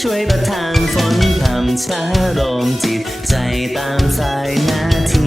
ช่วยประทานฝนทำช้าลมจิตใจตามสายนาที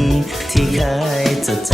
ที่เคยจดจ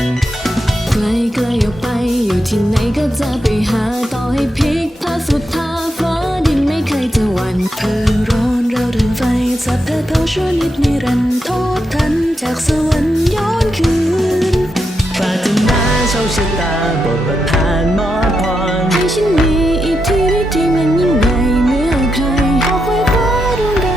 ำไกลไกลออกไปอยู่ที่ไหนก็จะไปหาต่อให้พลิกผ้าสุดพาฟ้าดินไม่เคยจะหวั่นเพลิร้อนเราเดินไฟสับเธอเพลิชั่วนิดนิรันโทษทันจากสวรรค์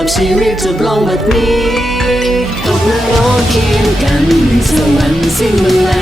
ยอมดับชีวิตจบลงแบบนี้ตกนรกเคียงกันสวรรค์สิ้นเมื่อไ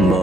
มโบ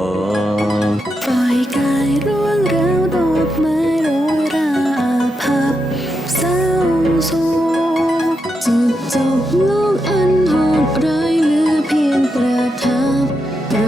กปล่อยกายร่วงราวดอกไม้โรยราพับเศร้าโศกจุดจบโลกอันโหดร้ายเหลือเพียงประทับโปร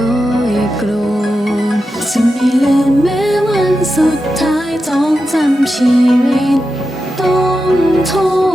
ยโกรธจะไม่ลืมแม้วันสุดท้ายต้องจำชีวิตต้องทษ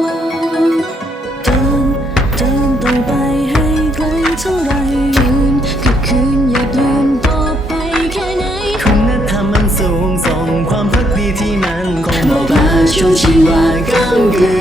ชีวากำกื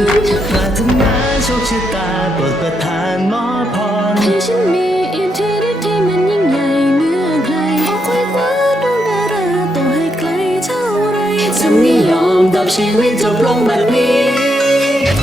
นปรารถนาโชคชะตาโปรดประทานหมอพรให้ฉันมีอิทธิฤทธิ์ที่มันยิ่งใหญ่เหนือใครออกไว้คว้าดวงดาราต่อให้ไกลเท่าไรจะไม่ยอมดับชีวิตจบลงแบบนี้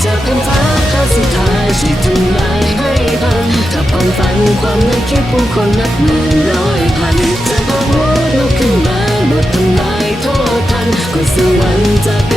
จะเป็นฟ้าข้าสุดท้ายที่ทำลายให้พันถ้าความฝันความนึกคิดผู้คนนับหมื่นร้อยพันจะต้องโวลุกขึ้นมาหมดทำลายโทษทันก็สวรรค์จะเป็น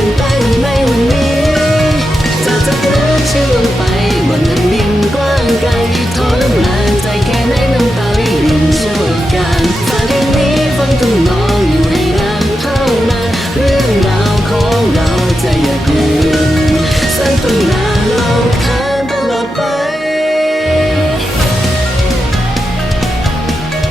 Tonight.